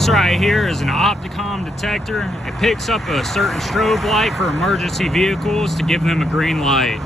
This right here is an Opticom detector. It picks up a certain strobe light for emergency vehicles to give them a green light,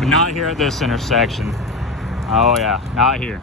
but not here at this intersection. Oh yeah, not here.